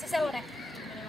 se sellainen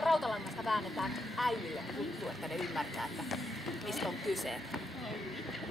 rautalangasta väännetään äijille juttu, että ne ymmärtää, että mistä on kyse.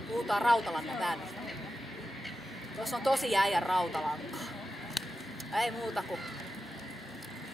Puhutaan rautalangan väännöstä. Tuossa on tosi äijän rautalankaa. Ei muuta kuin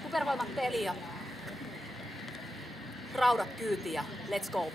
kupervoimat peli ja raudat kyyti ja let's go.